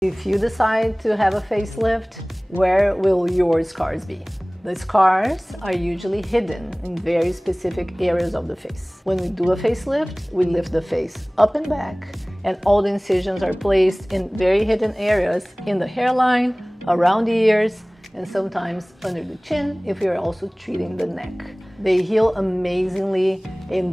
If you decide to have a facelift, where will your scars be? The scars are usually hidden in very specific areas of the face. When we do a facelift, we lift the face up and back, and all the incisions are placed in very hidden areas in the hairline, around the ears, and sometimes under the chin if you're also treating the neck. They heal amazingly in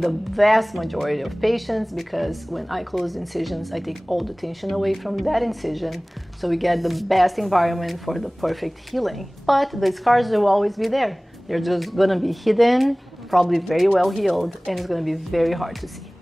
the vast majority of patients because when I close incisions, I take all the tension away from that incision so we get the best environment for the perfect healing. But the scars will always be there. They're just gonna be hidden, probably very well healed, and it's gonna be very hard to see.